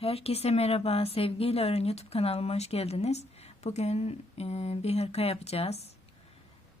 Herkese merhaba. Sevgiyle Öğren YouTube kanalıma hoş geldiniz. Bugün e, bir hırka yapacağız.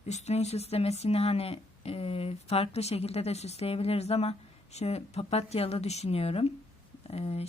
Üstünün süslemesini hani e, farklı şekilde de süsleyebiliriz ama şu papatyalı düşünüyorum. E,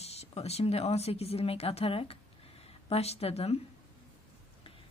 şimdi 18 ilmek atarak başladım.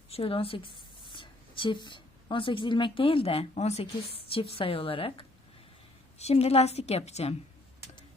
Şöyle 18 çift 18 ilmek değil de 18 çift sayı olarak. Şimdi lastik yapacağım.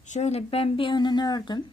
Şöyle ben bir önünü ördüm.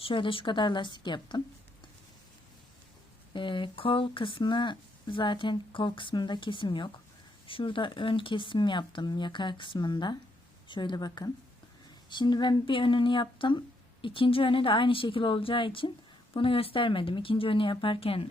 Şöyle şu kadar lastik yaptım. Ee, kol kısmı zaten kol kısmında kesim yok. Şurada ön kesim yaptım yaka kısmında. Şöyle bakın. Şimdi ben bir önünü yaptım. İkinci önü de aynı şekil olacağı için bunu göstermedim. İkinci önü yaparken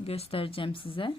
göstereceğim size.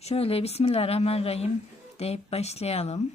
Şöyle Bismillahirrahmanirrahim deyip başlayalım.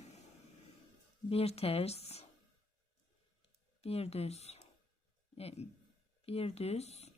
Bir ters, bir düz, e, bir düz,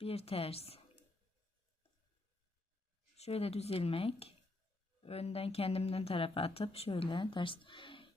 bir ters. Şöyle düz ilmek, önden kendimden tarafa atıp şöyle ters.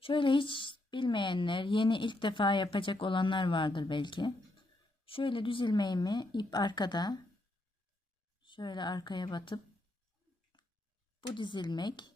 Şöyle hiç bilmeyenler, yeni ilk defa yapacak olanlar vardır belki. Şöyle düz ilmeğimi ip arkada, şöyle arkaya batıp bu düz ilmek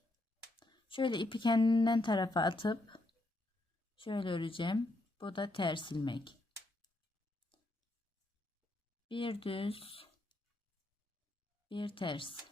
Şöyle ipi kendinden tarafa atıp şöyle öreceğim. Bu da ters ilmek. Bir düz, bir ters.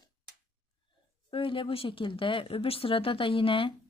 Böyle bu şekilde öbür sırada da yine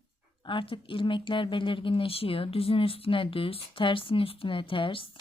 artık ilmekler belirginleşiyor. Düzün üstüne düz, tersin üstüne ters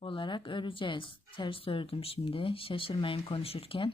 olarak öreceğiz. Ters ördüm şimdi. Şaşırmayın konuşurken.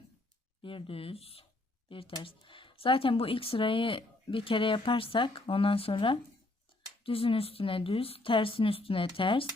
Bir düz, bir ters. Zaten bu ilk sırayı bir kere yaparsak ondan sonra düzün üstüne düz, tersin üstüne ters.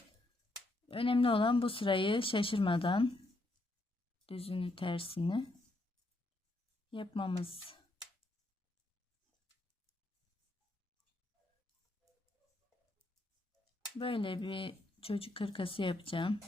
Önemli olan bu sırayı şaşırmadan düzünü tersini yapmamız. Böyle bir çocuk hırkası yapacağım.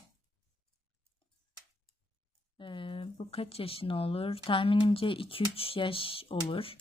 Ee, bu kaç yaşına olur? Tahminimce 2-3 yaş olur.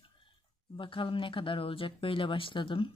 Bakalım ne kadar olacak. Böyle başladım.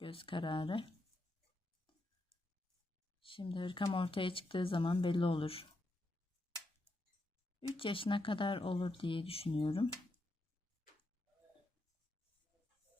Göz kararı. Şimdi hırkam ortaya çıktığı zaman belli olur. 3 yaşına kadar olur diye düşünüyorum.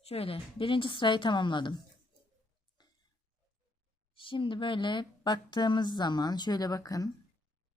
Şöyle birinci sırayı tamamladım. Şimdi böyle baktığımız zaman şöyle bakın.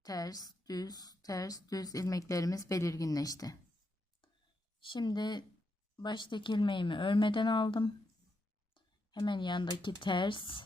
Ters, düz, ters, düz ilmeklerimiz belirginleşti. Şimdi baştaki ilmeğimi örmeden aldım. Hemen yandaki ters.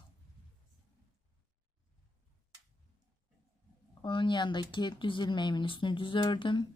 Onun yanındaki düz ilmeğimin üstünü düz ördüm.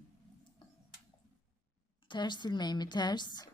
Ters ilmeğimi ters.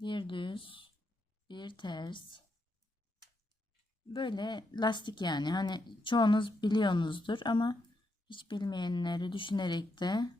Bir düz, bir ters. Böyle lastik yani. Hani çoğunuz biliyorsunuzdur ama hiç bilmeyenleri düşünerek de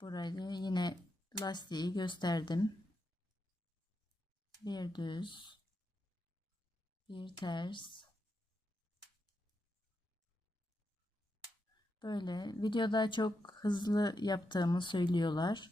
burayı yine lastiği gösterdim. Bir düz, bir ters. Böyle videoda çok hızlı yaptığımı söylüyorlar.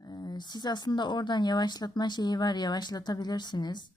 Ee, siz aslında oradan yavaşlatma şeyi var yavaşlatabilirsiniz.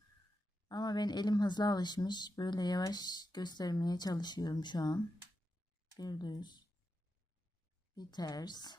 Ama ben elim hızlı alışmış. Böyle yavaş göstermeye çalışıyorum şu an. Bir düz. Bir ters.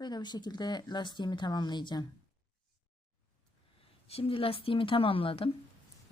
Böyle bu şekilde lastiğimi tamamlayacağım. Şimdi lastiğimi tamamladım.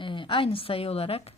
Ee, aynı sayı olarak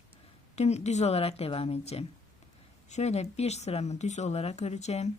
düz olarak devam edeceğim. Şöyle bir sıramı düz olarak öreceğim.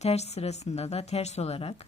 Ters sırasında da ters olarak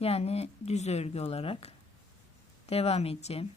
yani düz örgü olarak devam edeceğim.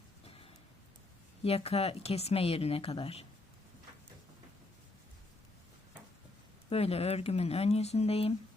Yaka kesme yerine kadar. Böyle örgümün ön yüzündeyim.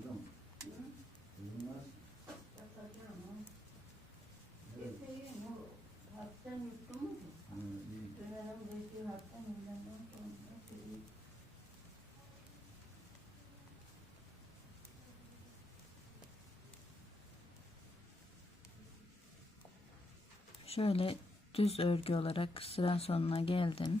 Şöyle düz örgü olarak sıra sonuna geldim.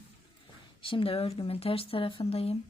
Şimdi örgümün ters tarafındayım.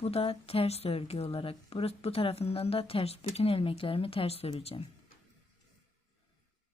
Bu da ters örgü olarak. Burası bu tarafından da ters. Bütün ilmeklerimi ters öreceğim.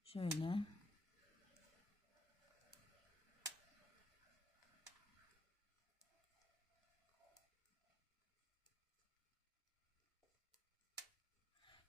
Şöyle.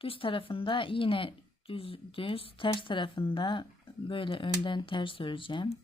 Düz tarafında yine düz düz ters tarafında böyle önden ters öreceğim.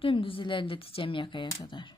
Dümdüz ilerleteceğim yakaya kadar.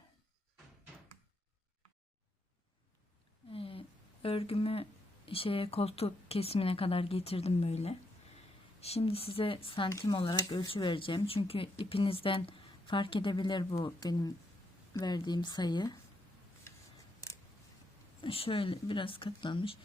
Ee, örgümü şeye koltuk kesimine kadar getirdim böyle. Şimdi size santim olarak ölçü vereceğim. Çünkü ipinizden fark edebilir bu benim verdiğim sayı. Şöyle biraz katlanmış.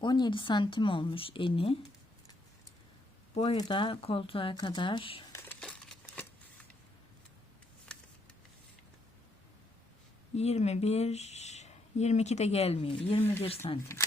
17 santim olmuş eni. Boyu da koltuğa kadar 21 22 de gelmiyor. 21 santim.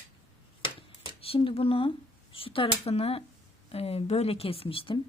Şimdi bunu şu tarafını e, böyle kesmiştim.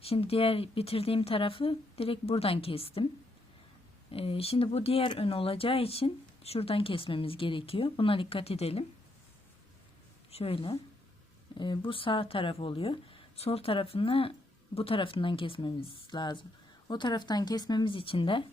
Şimdi diğer bitirdiğim tarafı direkt buradan kestim. E, şimdi bu diğer ön olacağı için şuradan kesmemiz gerekiyor. Buna dikkat edelim. Şöyle. E, bu sağ taraf oluyor. Sol tarafını bu tarafından kesmemiz lazım. O taraftan kesmemiz için de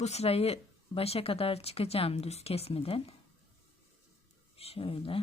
bu sırayı başa kadar çıkacağım düz kesmeden. Şöyle.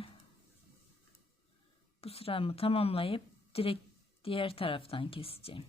Bu sıramı tamamlayıp direkt diğer taraftan keseceğim.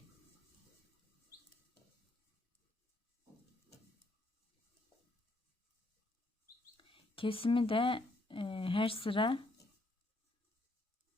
Kesimi de e, her sıra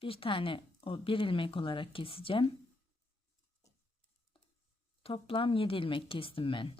bir tane o bir ilmek olarak keseceğim. Toplam 7 ilmek kestim ben.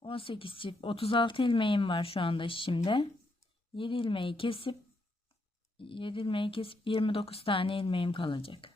On sekiz çift otuz altı ilmeğim var şu anda şimdi. Yedi ilmeği kesip yedi ilmeği kesip yirmi dokuz tane ilmeğim kalacak.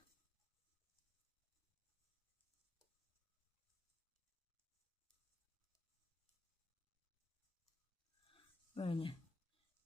Böyle.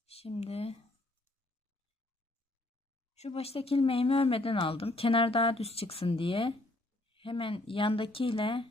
Şimdi şu baştaki ilmeğimi örmeden aldım. Kenar daha düz çıksın diye. Hemen yandakiyle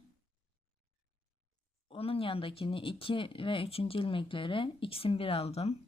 onun yandakini 2 ve 3. ilmekleri x'in bir aldım.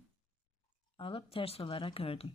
Alıp ters olarak ördüm.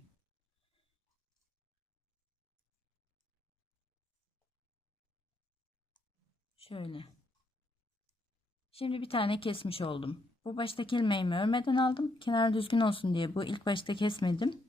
Şöyle. Şimdi bir tane kesmiş oldum. Bu baştaki ilmeğimi örmeden aldım. Kenar düzgün olsun diye bu ilk başta kesmedim.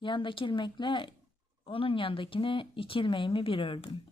Yandaki ilmekle onun yandakini iki ilmeğimi bir ördüm.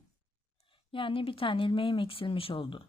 Yani bir tane ilmeğim eksilmiş oldu.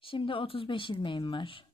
Şimdi 35 ilmeğim var.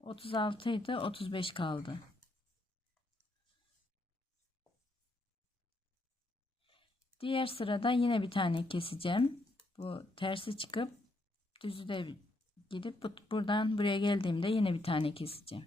36 idi 35 kaldı. Diğer sırada yine bir tane keseceğim. Bu tersi çıkıp düzü de gidip buradan buraya geldiğimde yine bir tane keseceğim.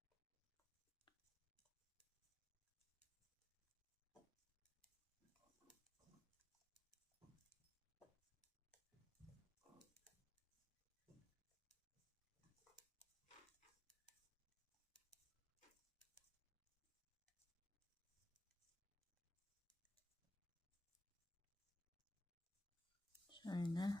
Şöyle.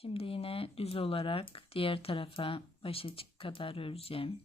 Şimdi yine düz olarak diğer tarafa başa kadar öreceğim.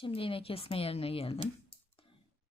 Şimdi yine kesme yerine geldim.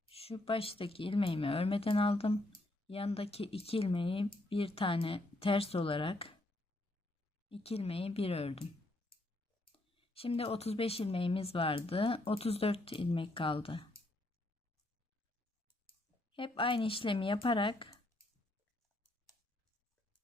Şu baştaki ilmeğimi örmeden aldım. Yandaki iki ilmeği bir tane ters olarak iki ilmeği bir ördüm. Şimdi 35 ilmeğimiz vardı. 34 ilmek kaldı. Hep aynı işlemi yaparak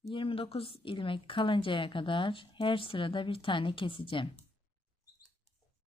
29 ilmek kalıncaya kadar her sırada bir tane keseceğim.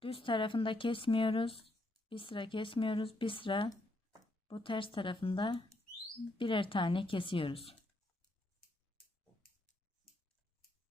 Düz tarafında kesmiyoruz. Bir sıra kesmiyoruz. Bir sıra bu ters tarafında birer tane kesiyoruz.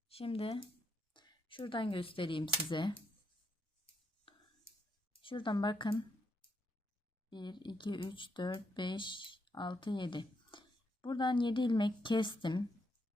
Şimdi şuradan göstereyim size. Şuradan bakın. 1 2 3 4 5 6 7. Buradan 7 ilmek kestim.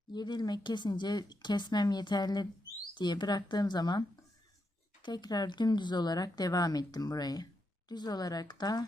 7 ilmek kesince kesmem yeterli diye bıraktığım zaman tekrar dümdüz olarak devam ettim burayı. Düz olarak da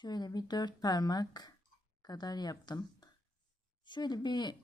şöyle bir 4 parmak kadar yaptım. Şöyle bir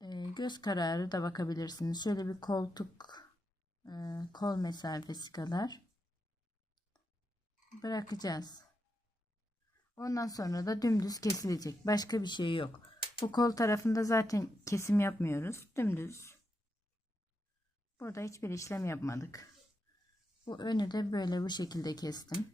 e, göz kararı da bakabilirsiniz. Şöyle bir koltuk e, kol mesafesi kadar bırakacağız. Ondan sonra da dümdüz kesilecek. Başka bir şey yok. Bu kol tarafında zaten kesim yapmıyoruz. Dümdüz. Burada hiçbir işlem yapmadık. Bu önü de böyle bu şekilde kestim.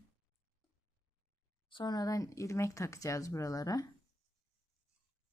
Sonradan ilmek takacağız buralara.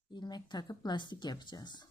İlmek takıp lastik yapacağız.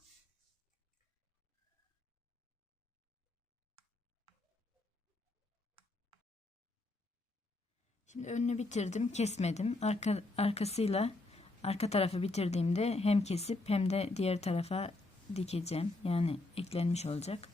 Şimdi önünü bitirdim, kesmedim. Arka, arkasıyla arka tarafı bitirdiğimde hem kesip hem de diğer tarafa dikeceğim. Yani eklenmiş olacak.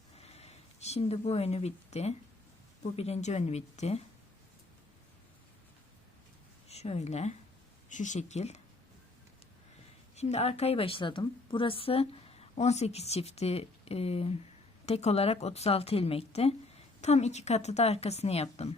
Şimdi bu önü bitti. Bu birinci önü bitti. Şöyle şu şekil. Şimdi arkayı başladım. Burası 18 çifti e, tek olarak 36 ilmekti. Tam iki katı da arkasını yaptım.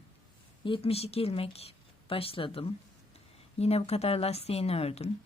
72 ilmek başladım. Yine bu kadar lastiğini ördüm.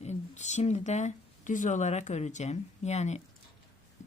E, şimdi de düz olarak öreceğim. Yani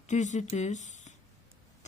düzü düz,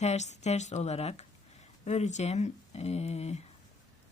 ters ters olarak öreceğim. Ee,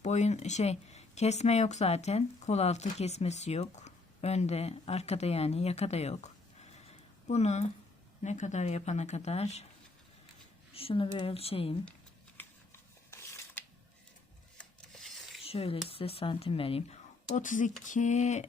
boyun şey kesme yok zaten. Kol altı kesmesi yok. Önde, arkada yani yakada yok. Bunu ne kadar yapana kadar şunu bir ölçeyim. Şöyle size santim vereyim. 32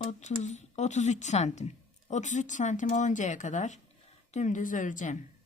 30 33 santim. 33 santim oluncaya kadar dümdüz öreceğim.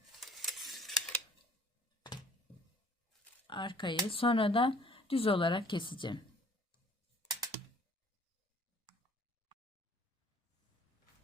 Arkayı sonra da düz olarak keseceğim.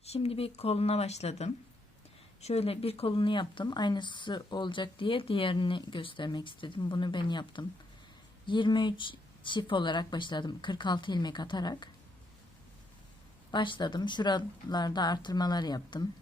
Şimdi bir koluna başladım. Şöyle bir kolunu yaptım. Aynısı olacak diye diğerini göstermek istedim. Bunu ben yaptım. 23 çift olarak başladım. 46 ilmek atarak. Başladım. Şuralarda artırmalar yaptım.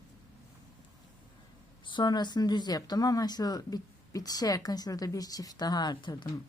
Sonrasını düz yaptım ama şu bit bitişe yakın şurada bir çift daha artırdım.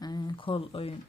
Yani kol oyun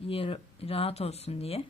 yer rahat olsun diye.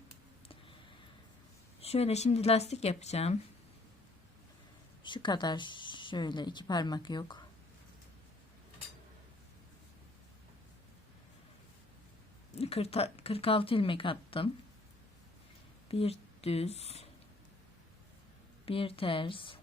Şöyle şimdi lastik yapacağım. Şu kadar şöyle iki parmak yok. Kırta, 46 ilmek attım. Bir düz. Bir ters.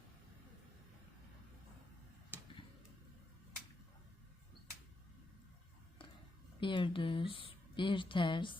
Bir düz. Bir ters.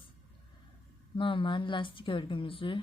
Normal lastik örgümüzü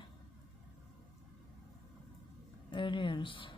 örüyoruz.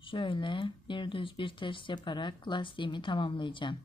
Şöyle bir düz bir ters yaparak lastiğimi tamamlayacağım.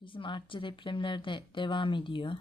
Bizim artçı depremler de devam ediyor.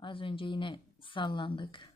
Az önce yine sallandık.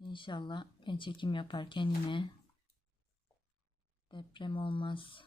İnşallah ben çekim yaparken yine deprem olmaz.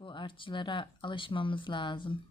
Bu artçılara alışmamız lazım.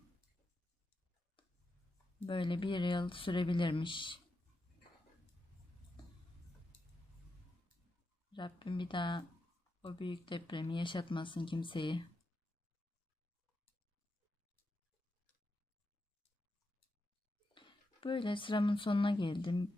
Böyle bir yıl sürebilirmiş. Rabbim bir daha o büyük depremi yaşatmasın kimseyi. Böyle sıramın sonuna geldim.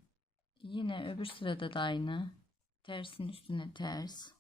Yine öbür sırada da aynı. Tersin üstüne ters.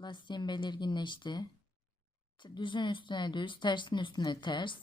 Lastiğim belirginleşti. Düzün üstüne düz, tersin üstüne ters.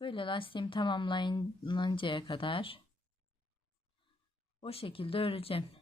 Böyle lastiğim tamamlanıncaya kadar o şekilde öreceğim.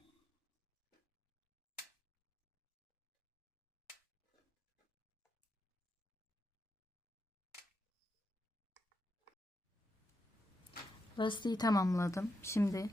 Lastiği tamamladım. Şimdi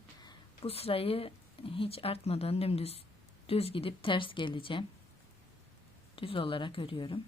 bu sırayı hiç artmadan dümdüz düz gidip ters geleceğim. Düz olarak örüyorum.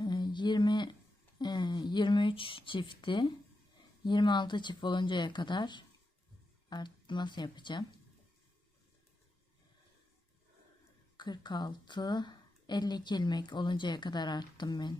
Ee, 20 e, 23 çifti 26 çift oluncaya kadar artması yapacağım. 46 52 ilmek oluncaya kadar arttım ben.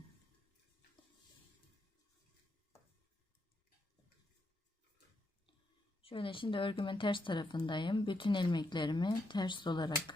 Şöyle şimdi örgümün ters tarafındayım. Bütün ilmeklerimi ters olarak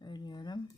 örüyorum.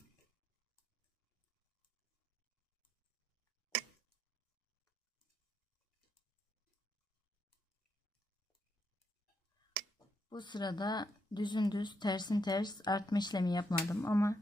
Bu sırada düzün düz tersin ters artma işlemi yapmadım ama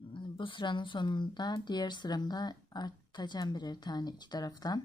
bu sıranın sonunda diğer sıramda artacağım birer tane iki taraftan.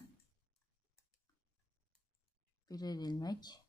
Birer ilmek.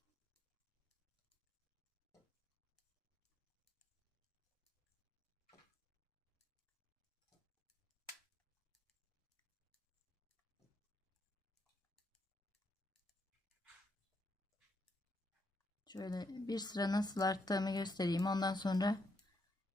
Şöyle bir sıra nasıl arttığımı göstereyim. Ondan sonra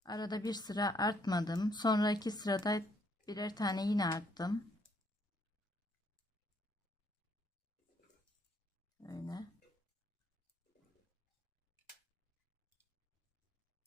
arada bir sıra artmadım. Sonraki sırada birer tane yine arttım. Öyle.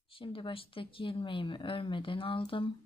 Şimdi baştaki ilmeğimi örmeden aldım.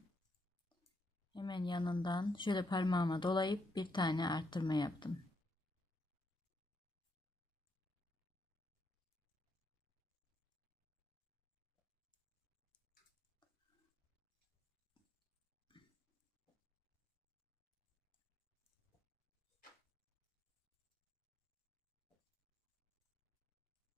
Hemen yanından şöyle parmağıma dolayıp bir tane arttırma yaptım.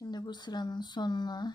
Şimdi bu sıranın sonuna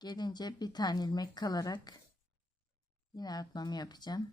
gelince bir tane ilmek kalarak yine artmamı yapacağım.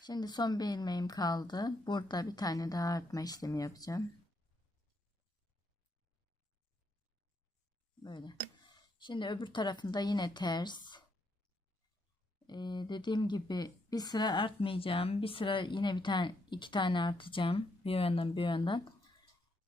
Şimdi son bir ilmeğim kaldı. Burada bir tane daha artma işlemi yapacağım. Böyle. Şimdi öbür tarafında yine ters ee, dediğim gibi bir sıra artmayacağım. Bir sıra yine bir tane iki tane artacağım. Bir yandan bir yandan.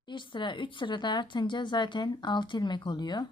Bir sıra 3 sırada artınca zaten 6 ilmek oluyor.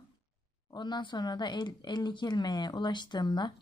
Ondan sonra da 52 ilmeğe ulaştığımda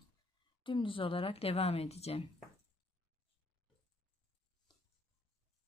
dümdüz olarak devam edeceğim.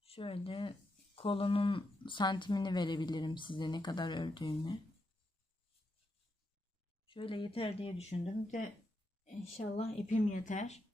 Şöyle kolunun santimini verebilirim size ne kadar ördüğümü. Şöyle yeter diye düşündüm. Bir de İnşallah ipim yeter.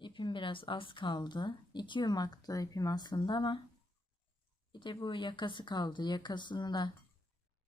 İpim biraz az kaldı. İki yumaktı ipim aslında ama bir de bu yakası kaldı. Yakasını da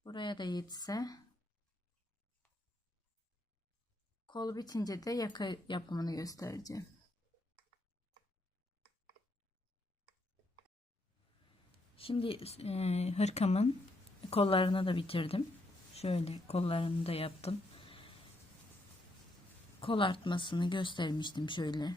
buraya da yetse kol bitince de yaka yapımını göstereceğim. Şimdi e, hırkamın kollarını da bitirdim. Şöyle kollarını da yaptım kol artmasını göstermiştim şöyle.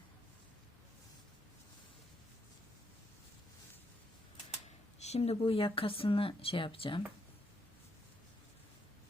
Şimdi bu yakasını şey yapacağım.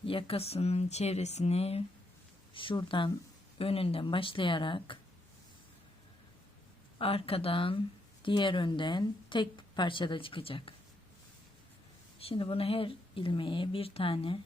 Yakasının çevresini şuradan önünden başlayarak arkadan diğer önden tek parçada çıkacak. Şimdi bunu her ilmeğe bir tane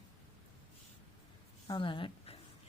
alarak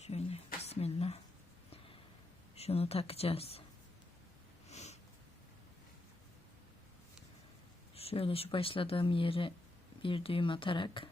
şöyle bismillah şunu takacağız. Şöyle şu başladığım yere bir düğüm atarak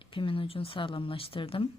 ipimin ucunu sağlamlaştırdım.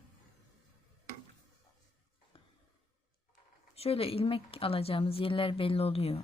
Şöyle ilmek alacağımız yerler belli oluyor.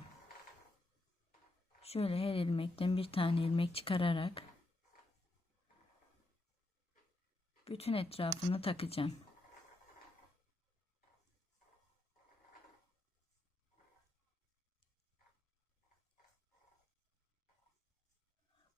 Şöyle her ilmekten bir tane ilmek çıkararak bütün etrafını takacağım.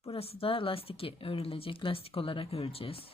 Burası da lastik örülecek. Lastik olarak öreceğiz.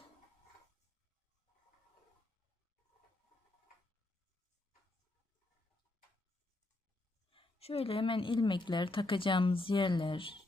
Şöyle hemen ilmekler takacağımız yerler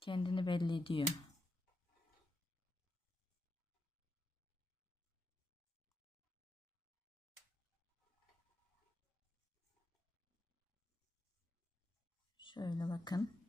kendini belli ediyor. Şöyle bakın.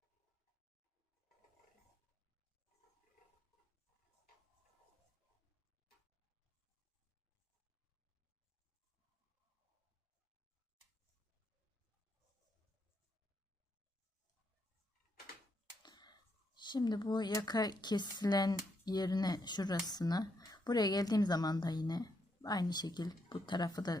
Şimdi bu yaka kesilen yerine şurasına buraya geldiğim zaman da yine aynı şekil bu tarafı da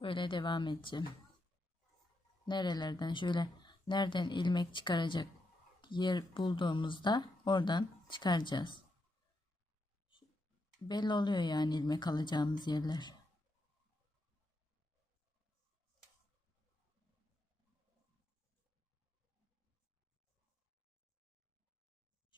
öyle devam edeceğim. Nerelerden şöyle nereden ilmek çıkaracak yer bulduğumuzda oradan çıkaracağız. Belli oluyor yani ilmek alacağımız yerler.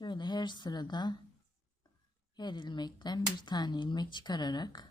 Şöyle her sırada her ilmekten bir tane ilmek çıkararak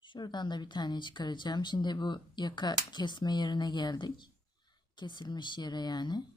Şuradan da bir tane çıkaracağım. Şimdi bu yaka kesme yerine geldik. Kesilmiş yere yani.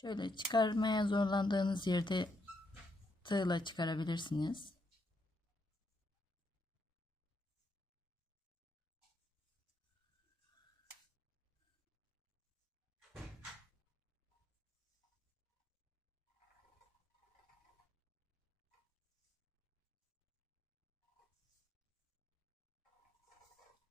Şöyle çıkarmaya zorlandığınız yerde tığla çıkarabilirsiniz.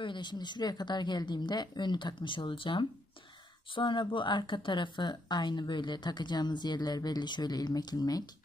Böyle şimdi şuraya kadar geldiğimde önü takmış olacağım. Sonra bu arka tarafı aynı böyle takacağımız yerler belli şöyle ilmek ilmek.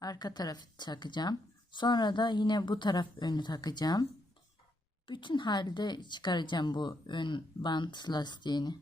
Arka tarafı takacağım. Sonra da yine bu taraf önü takacağım. Bütün halde çıkaracağım bu ön bant lastiğini.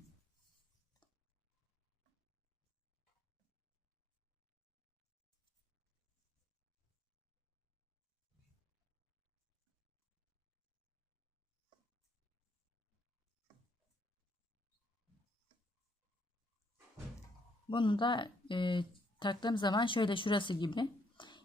Bunu da e, taktığım zaman şöyle şurası gibi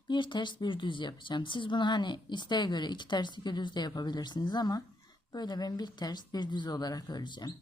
bir ters bir düz yapacağım. Siz bunu hani isteğe göre iki ters iki düz de yapabilirsiniz ama böyle ben bir ters bir düz olarak öreceğim.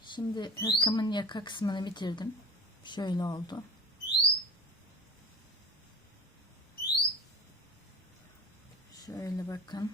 Şimdi hırkamın yaka kısmını bitirdim. Şöyle oldu. Şöyle bakın.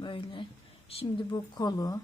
Böyle. Şimdi bu kolu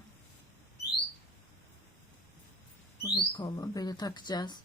bu bir kolu böyle takacağız.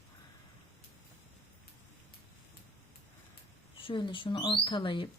Şöyle şunu ortalayıp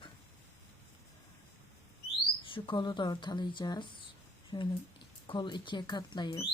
şu kolu da ortalayacağız. Şöyle kol ikiye katlayıp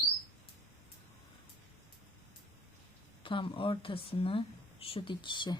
tam ortasını şu dikişi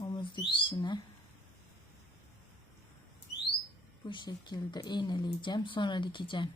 omuz dikişine bu şekilde iğneleyeceğim sonra dikeceğim.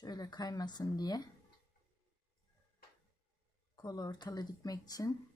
Şöyle kaymasın diye. Kolu ortalı dikmek için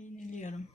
iğneliyorum.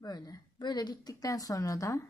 Böyle. Böyle diktikten sonra da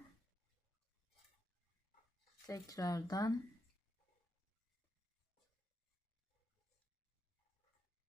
tekrardan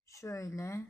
şöyle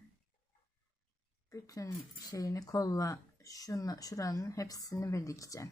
bütün şeyini kolla şunu şuranın hepsini bir dikeceğim.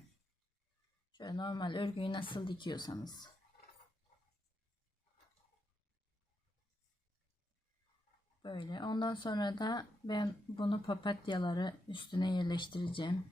Şöyle normal örgüyü nasıl dikiyorsanız. Böyle. Ondan sonra da ben bunu papatyaları üstüne yerleştireceğim.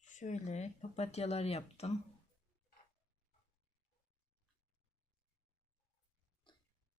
Şöyle papatyalar yaptım.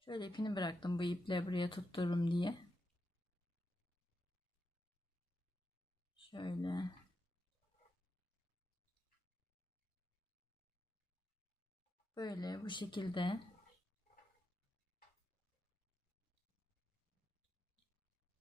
Şöyle ipini bıraktım bu iple buraya tuttururum diye. Şöyle. Böyle bu şekilde.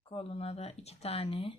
Koluna da iki tane.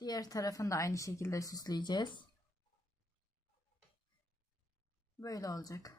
Diğer tarafını da aynı şekilde süsleyeceğiz. Böyle olacak.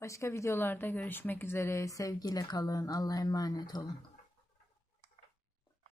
Başka videolarda görüşmek üzere. Sevgiyle kalın. Allah'a emanet olun.